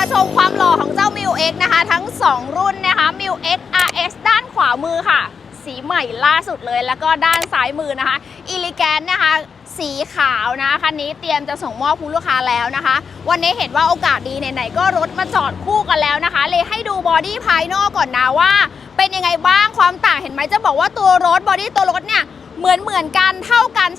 มาชมความหล่อของเจ้า m ิ X นะคะ ทั้ง 2 รุ่นนะคะ m ิ X RS ด้านขวามือค่ะ สีใหม่ล่าสุดเลย แล้วก็ด้านซ้ายมือนะคะ e l e g a n t นะคะ สีขาวนะคันนี้เตรียมจะส่งมอบคุณลูกค้าแล้วนะคะ วันนี้เห็นว่าโอกาสดีไหนๆก็รถมาจอดคู่กันแล้วนะคะ เลยให้ดูบอดี้ภายนอกก่อนนะว่า เป็นยังไงบ้างความต่างเห็นไหมจะบอกว่าตัวรถบอดี้ตัวรถเนี่ย เหมือนเหมือนกันเท่ากันใ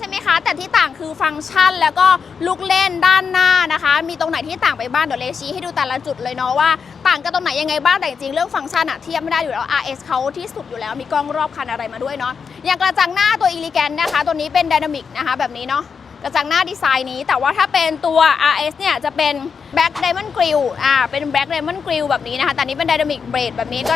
ช่ไหมคะ แต่ที่ต่างคือฟังก์ชันแล้วก็ลูกเล่นด้านหน้านะคะ มีตรงไหนที่ต่างไปบ้างเดี๋ยวเลชี้ให้ดูแต่ละจุดเลยเนาะว่าต่างกันตรงไหนยังไงบ้างแต่จริงเรื่องฟังก์ชันอะเทียบไม่ได้อยู่แล้ว RS เขาที่สุดอยู่แล้วมีกล้องรอบคันอะไรมาด้วยเนาะอย่างกระจังหน้าตัว e l e g a n t นะคะ ตัวนี้เป็น Dynamic นะคะแบบนี้เนาะกระจังหน้าดีไซน์นี้ แต่ว่าถ้าเป็นตัว RS เนี่ยจะเป็น Black Diamond Grill อ่า เป็น Black Diamond Grill แบบนี้นะคะ แต่นี้เป็น Dynamic Blade แบบนี้ ก็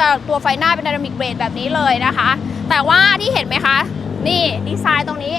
จะตัวไฟหน้าเป็น Dynamic Blade แบบนี้เลยนะคะ แต่ว่าที่เห็นไหมคะ นี่ดีไซน์ตรงนี้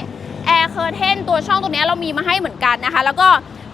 Air Curtain ตัวช่องตรงนี้เรามีมาให้เหมือนกันนะคะ แล้วก็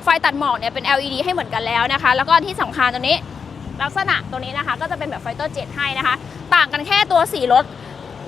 ไฟตัดหมอกเนี่ยเป็น LED ให้เหมือนกันแล้วนะคะ แล้วก็ที่สำคัญตัวนี้ลักษณะตัวนี้นะคะ ก็จะเป็นแบบไฟเตอร์เจ็ดให้นะคะ ต่างกันแค่ตัวสีรถ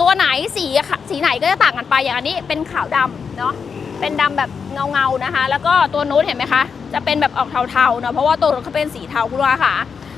ตัวไหนสีสีไหนก็จะต่างกันไปอย่างอันนี้เป็นขาวดำเนาะเป็นดำแบบเงาเงาๆนะคะ แล้วก็ตัวนู้นเห็นไหมคะ จะเป็นแบบออกเทาๆเนาะเพราะว่าตัวรถเขาเป็นสีเทาคุณลูกค้าค่ะ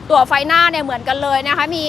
ตัวไฟหน้าเนี่ยเหมือนกันเลยนะคะ มี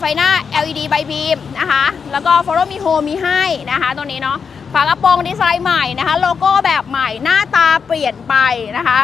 ไฟหน้า LED ใบบีมนะคะ แล้วก็ Follow Me Home มีให้นะคะ ตัวนี้เนาะฝากระโปรงดีไซน์ใหม่นะคะ โลโก้แบบใหม่หน้าตาเปลี่ยนไปนะคะ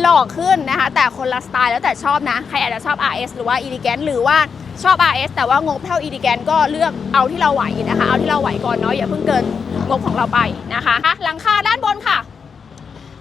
หล่อขึ้นนะคะ แต่คนละสไตล์แล้วแต่ชอบนะ ใครอาจจะชอบ RS หรือว่า e l e g a n t หรือว่าชอบ RS แต่ว่างบเท่า e l e g a n t ก็เลือกเอาที่เราไหวนะคะ เอาที่เราไหวก่อนเนาะอย่าเพิ่งเกินงบของเราไปนะคะหลังคาด้านบนค่ะ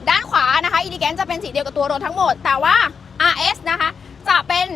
ด้านขวานะคะ e l e g a n t จะเป็นสีเดียวกับตัวรถทั้งหมด แต่ว่า RS นะคะจะเป็น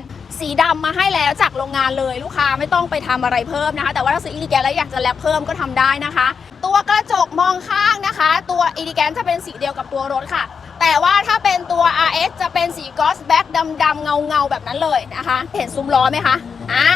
สีดำมาให้แล้วจากโรงงานเลยลูกค้าไม่ต้องไปทำอะไรเพิ่มนะคะ แต่ว่าถ้าซื้อ e l e g a n t แล้วอยากจะแลบเพิ่มก็ทำได้นะคะ ตัวกระจกมองข้างนะคะ ตัว e l e g a n t จะเป็นสีเดียวกับตัวรถค่ะ แต่ว่าถ้าเป็นตัว RS จะเป็นสีกอสแบ็กดำๆเงาๆแบบนั้นเลยนะคะ เห็นซุ้มล้อไหมคะอ่า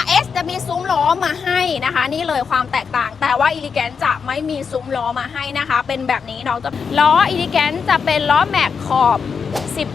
RS จะมีซุ้มล้อมาให้นะคะ นี่เลยความแตกต่าง แต่ว่า e l e g a n t จะไม่มีซุ้มล้อมาให้นะคะ เป็นแบบนี้เราจะล้อ e l e g a n t จะเป็นล้อแม็กขอบ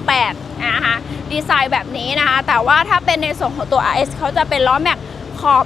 18 นะคะดีไซน์แบบนี้นะคะ แต่ว่าถ้าเป็นในส่วนของตัว RS เขาจะเป็นล้อแม็กขอบ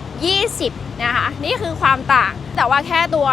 20 นะคะ นี่คือความต่าง แต่ว่าแค่ตัว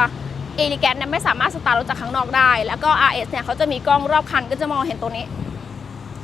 เอลิแกนเนี่ยไม่สามารถสตาร์ทรถจากข้างนอกได้ แล้วก็ RS เนี่ยเขาจะมีกล้องรอบคันก็จะมองเห็นตัวนี้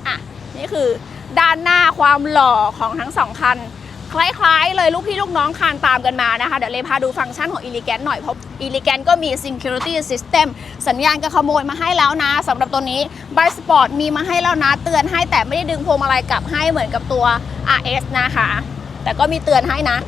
อะ นี่คือด้านหน้าความหล่อของทั้งสองคัน คล้ายๆ เลยลูกพี่ลูกน้องคานตามกันมานะคะ เดี๋ยวเลยพาดูฟังก์ชันของ e l e g a n t หน่อย เพราะ e l e g a n t ก็มี security system สัญญาณการขโมยมาให้แล้วนะสำหรับตัวนี้ b i Sport มีมาให้แล้วนะ เตือนให้แต่ไม่ได้ดึงพวงมาลัยกลับให้เหมือนกับตัว RS นะคะ แต่ก็มีเตือนให้นะ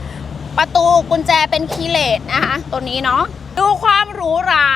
ประตูกุญแจเป็นคีย์เลสนะคะตัวนี้เนาะ ดูความหรูหรา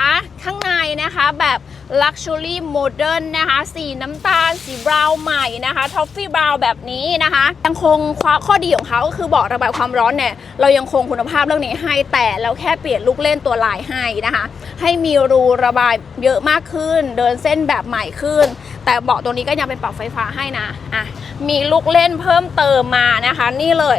ข้างในนะคะแบบ Luxury Modern นะคะ สีน้ำตาล สีบราวน์ใหม่นะคะท็อฟฟี่บราวน์แบบนี้นะคะ ยังคงข้อดีของเขาก็คือเบอกระบายความร้อนเนี่ย เรายังคงคุณภาพเรื่องนี้ให้แต่เราแค่เปลี่ยนลูกเล่นตัวลายให้นะคะ ให้มีรูระบายเยอะมากขึ้น เดินเส้นแบบใหม่ขึ้น แต่เบาะตัวนี้ก็ยังเป็นปรับไฟฟ้าให้นะอะมีลูกเล่นเพิ่มเติมมานะคะ นี่เลย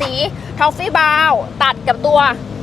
สีท็อฟฟี่บราวตัดกับตัว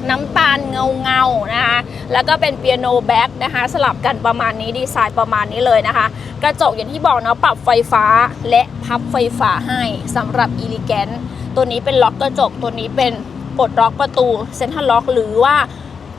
น้ำตาลเงาเงาๆนะคะแล้วก็เป็นเปียโนแบ็กนะคะสลับกันประมาณนี้ดีไซน์ประมาณนี้เลยนะคะ กระจกอย่างที่บอกเนาะปรับไฟฟ้าและพับไฟฟ้าให้สำหรับอีลิแกนตัวนี้เป็นล็อกกระจกตัวนี้เป็นปลดล็อกประตูเซ็นทรัลล็อกหรือว่า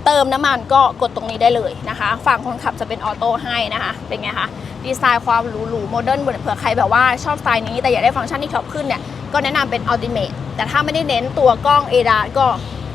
เติมน้ำมันก็กดตรงนี้ได้เลยนะคะ ฝั่งคนขับจะเป็นออโต้ให้นะคะ เป็นไงคะดีไซน์ความหรูๆโมเดิร์นเผื่อใครแบบว่าชอบสไตล์นี้แต่อยากได้ฟังก์ชันที่ท็อปขึ้นเนี่ยก็แนะนำเป็น Ultimate แต่ถ้าไม่ได้เน้นตัวกล้อง a d a ก็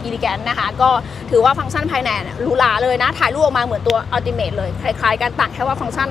e l e g a n t นะคะ ก็ถือว่าฟังก์ชันภายในหรูหราเลยนะ ถ่ายรูปออกมาเหมือนตัว Ultimate เลย คล้ายๆกันต่างแค่ว่าฟังก์ชัน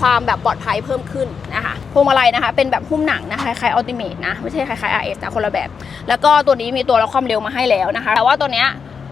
ความแบบปลอดภัยเพิ่มขึ้นนะคะพวงมาลัยนะคะ เป็นแบบหุ้มหนังนะคะคล้ายๆ Ultimate นะ ไม่ใช่คล้ายๆ RS นะคนละแบบ แล้วก็ตัวนี้มีตัวล็อกความเร็วมาให้แล้วนะคะ แต่ว่าตัวเนี้ย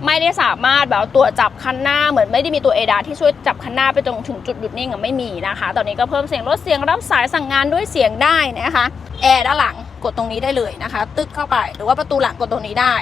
ไม่ได้สามารถแบบตัวจับคันหน้าเหมือนไม่ได้มีตัวเอดาที่ช่วยจับคันหน้าไปตรงถึงจุดหยุดนิ่งอะไม่มีนะคะ ตอนนี้ก็เพิ่มเสียงลดเสียงรับสายสั่งงานด้วยเสียงได้นะคะแอร์ด้านหลังกดตรงนี้ได้เลยนะคะ ตึกเข้าไปหรือว่าประตูหลังกดตรงนี้ได้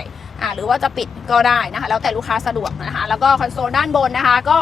อ่าหรือว่าจะปิดก็ได้นะคะ แล้วแต่ลูกค้าสะดวกนะคะ แล้วก็คอนโซลด้านบนนะคะ ก็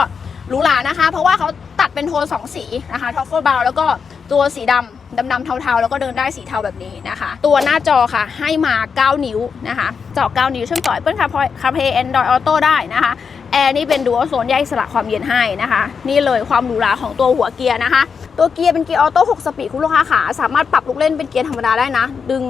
หรูหรานะคะ เพราะว่าเขาตัดเป็นโทนสองสีนะคะท็อฟเฟอร์บาวแล้วก็ตัวสีดำดำๆเทาๆ แล้วก็เดินได้สีเทาแบบนี้นะคะ ตัวหน้าจอค่ะให้มา 9 นิ้วนะคะจอ9นิ้วเชื่อมต่อ Apple CarPlay CarPlay Android Auto ได้นะคะแอร์นี่เป็นดูอัลโซนแยกอิสระความเย็นให้นะคะ นี่เลยความหรูหราของตัวหัวเกียร์นะคะ ตัวเกียร์เป็นเกียร์ออโต้6สปีดคุณลูกค้าขา สามารถปรับลูกเล่นเป็นเกียร์ธรรมดาได้นะ ดึง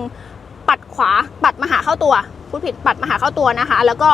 ปัดขวาปัดมาหาเข้าตัว พูดผิดปัดมาหาเข้าตัวนะคะ แล้วก็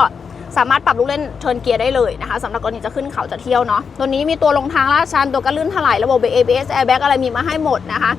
สามารถปรับลูกเล่นเทิร์นเกียร์ได้เลยนะคะสำหรับกรณีจะขึ้นเขาจะเที่ยวเนาะตัวนี้มีตัวลงทางลาดชันตัวกันลื่นถลายระบบ ABS airbag อะไรมีมาให้หมดนะคะ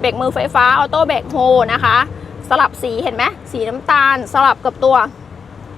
เบรกมือไฟฟ้าออโต้เบรกโฮนะคะ สลับสีเห็นไหมสีน้ำตาล สลับกับตัว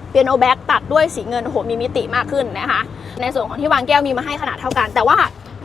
เปียโนแบ็กตัดด้วยสีเงินโอ้โหมีมิติมากขึ้นนะคะ ในส่วนของที่วางแก้วมีมาให้ขนาดเท่ากัน แต่ว่า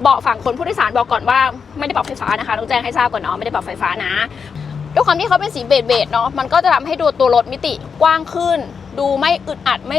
เบาะฝั่งคนผู้โดยสารบอกก่อนว่าไม่ได้ปรับไฟฟ้านะคะต้องแจ้งให้ทราบก่อนเนาะไม่ได้ปรับไฟฟ้านะ ด้วยความที่เขาเป็นสีเบจเบจเนาะมันก็จะทำให้ดูตัวรถมิติกว้างขึ้น ดูไม่อึดอัดไม่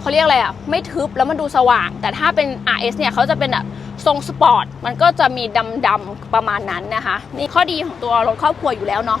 เขาเรียกอะไรอะไม่ทึบแล้วมันดูสว่าง แต่ถ้าเป็น RS เนี่ยเขาจะเป็นแบบทรงสปอร์ตมันก็จะมีดำๆประมาณนั้นนะคะนี่ข้อดีของตัวรถครอบครัวอยู่แล้วเนาะ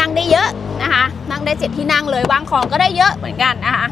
นั่งได้เยอะนะคะ นั่งได้เจ็ดที่นั่งเลยวางของก็ได้เยอะเหมือนกันนะคะ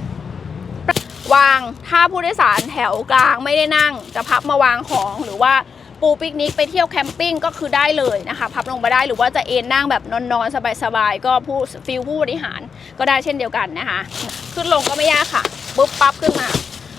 วางถ้าผู้โดยสารแถวกลางไม่ได้นั่ง จะพับมาวางของหรือว่า ปูปิกนิกไปเที่ยวแคมปิ้งก็คือได้เลยนะคะ พับลงมาได้หรือว่าจะเอนนั่งแบบนอนๆ สบายๆ ก็ผู้ฟิลผู้บริหารก็ได้เช่นเดียวกันนะคะ ขึ้นลงก็ไม่ยากค่ะปุ๊บปั๊บขึ้นมา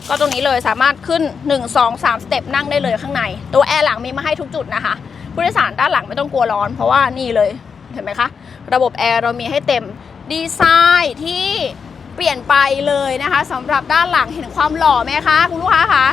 ก็ตรงนี้เลยสามารถขึ้น 1 2 3 สเต็ปนั่งได้เลยข้างใน ตัวแอร์หลังมีมาให้ทุกจุดนะคะผู้โดยสารด้านหลังไม่ต้องกลัวร้อน เพราะว่านี่เลยเห็นไหมคะ ระบบแอร์เรามีให้เต็มดีไซน์ที่เปลี่ยนไปเลยนะคะสำหรับด้านหลังเห็นความหล่อไหมคะคุณลูกค้าคะ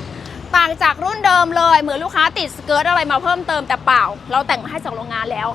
ต่างจากรุ่นเดิมเลย เหมือนลูกค้าติดสเกิร์ตอะไรมาเพิ่มเติมแต่เปล่า เราแต่งมาให้จากโรงงานแล้ว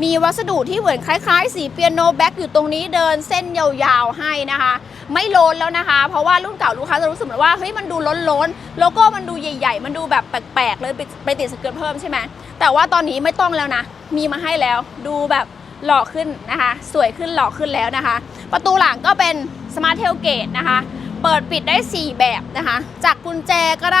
มีวัสดุที่เหมือนคล้ายๆ สีเปียโนแบ็กอยู่ตรงนี้เดินเส้นยาวๆให้นะคะ ไม่โลนแล้วนะคะ เพราะว่ารุ่นเก่าลูกค้าจะรู้สึกเหมือนว่าเฮ้ยมันดูล้นๆโลโก้มันดูใหญ่ ๆ มันดูแบบแปลกๆเลยไปไปติดสเกิร์ตเพิ่มใช่ไหมแต่ว่าตอนนี้ไม่ต้องแล้วนะ มีมาให้แล้วดูแบบหล่อขึ้นนะคะ สวยขึ้นหล่อขึ้นแล้วนะคะ ประตูหลังก็เป็นสมาร์ทเทลเกตนะคะ เปิดปิดได้ 4 แบบนะคะ จากกุญแจก็ไ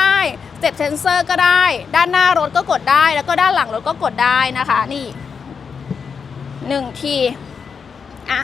ด้เต็ปเซนเซอร์ก็ได้ ด้านหน้ารถก็กดได้ แล้วก็ด้านหลังรถก็กดได้นะคะ นี่หนึ่งทีอะ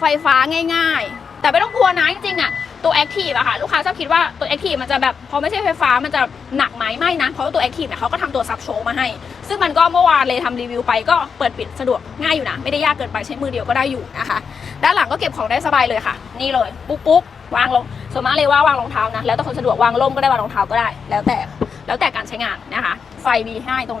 ไฟฟ้าง่าย ๆ แต่ไม่ต้องกลัวนะจริงๆอะตัวแอคทีฟอะค่ะลูกค้าชอบคิดว่าตัวแอคทีฟมันจะแบบพอไม่ใช่ไฟฟ้ามันจะหนักไหมไม่นะ เพราะว่าตัวแอคทีฟเนี่ยเขาก็ทำตัวซับโชว์มาให้ ซึ่งมันก็เมื่อวานเลยทำรีวิวไปก็เปิดปิดสะดวกง่ายอยู่นะ ไม่ได้ยากเกินไปใช้มือเดียวก็ได้อยู่นะคะ ด้านหลังก็เก็บของได้สบายเลยค่ะ นี่เลยปุ๊บปุ๊บ วางลงส่วนมากเลยว่าวางรองเท้านะแล้วแต่คนสะดวกวางล่มก็ได้วางรองเท้าก็ได้ แล้วแต่แล้วแต่การใช้งานนะคะ ไฟมีให้ตรง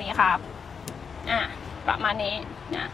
นี้ครับอะประมาณนี้นะ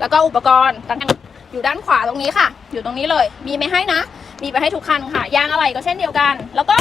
แล้วก็อุปกรณ์ต่างๆอยู่ด้านขวาตรงนี้ค่ะ อยู่ตรงนี้เลย มีไม่ให้นะ มีไปให้ทุกคันค่ะ ยางอะไหล่ก็เช่นเดียวกัน แล้วก็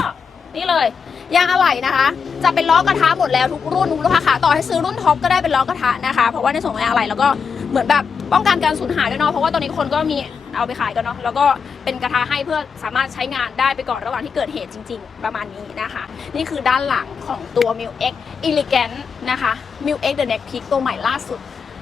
นี่เลย ยางอะไหล่นะคะ จะเป็นล้อกระทะหมดแล้วทุกรุ่นคุณลูกค้าค่ะ ต่อให้ซื้อรุ่นท็อปก็ได้เป็นล้อกระทะนะคะ เพราะว่าในส่วนของยางอะไหล่แล้วก็เหมือนแบบป้องกันการสูญหายด้วยเนาะเพราะว่าตอนนี้คนก็มี เอาไปขายกันเนาะแล้วก็เป็นกระทะให้เพื่อสามารถใช้งานได้ไปก่อนระหว่างที่เกิดเหตุจริง ๆ ประมาณนี้นะคะ นี่คือด้านหลังของตัว m i l X Elegant นะคะ m i l X The Next Peak ตัวใหม่ล่าสุด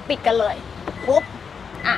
ปิดกันเลยปุ๊บอะ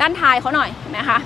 ด้านท้ายเขาหน่อยนไหมคะ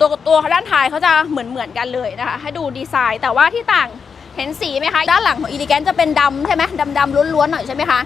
ตัวตัวเขาด้านท้ายเขาจะเหมือนเหมือนกันเลยนะคะ ให้ดูดีไซน์แต่ว่าที่ต่างเห็นสีไหมคะ ด้านหลังของอีลิแกนจะเป็นดำใช่ไหมดำดำล้วนๆหน่อยใช่ไหมคะ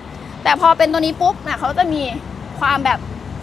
แต่พอเป็นตัวนี้ปุ๊บนะเขาจะมีความแบบ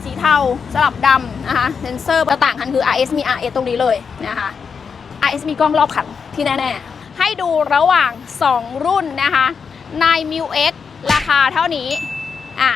สีเทาสลับดำนะคะเซนเซอร์จะต่างกันคือ RS มี RS ตรงนี้เลยนะคะ RS มีกล้องรอบคันที่แน่ๆ ให้ดูระหว่าง 2 รุ่นนะคะใน m i l X ราคาเท่านี้อะ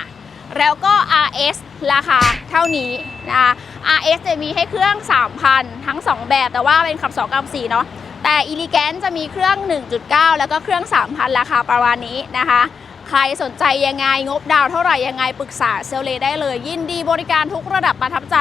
แล้วก็ RS ราคาเท่านี้นะคะ RS จะมีให้เครื่อง 3,000 ทั้ง 2 แบบแต่ว่าเป็นขับ2กับ4เนาะแต่ e l e g a n t จะมีเครื่อง 1.9 แล้วก็เครื่อง 3,000 ราคาประมาณนี้นะคะ ใครสนใจยังไงงบดาวเท่าไหร่ยังไงปรึกษาเซลเลได้เลย ยินดีบริการทุกระดับประทับใจ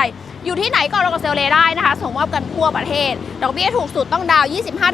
อยู่ที่ไหนก็เรากับเซลเลได้นะคะ ส่งมอบกันทั่วประเทศ ดอกเบี้ยถูกสุดต้องดาว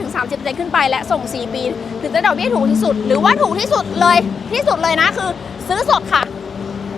25-30%ขึ้นไป และส่ง 4 ปี ถึงจะดอกเบี้ยถูกที่สุด หรือว่าถูกที่สุดเลยที่สุดเลยนะคือ ซื้อสดค่ะ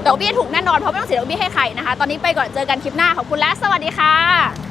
ดอกเบี้ยถูกแน่นอนเพราะไม่ต้องเสียดอกเบี้ยให้ใครนะคะ ตอนนี้ไปก่อนเจอกันคลิปหน้าขอบคุณและสวัสดีค่ะ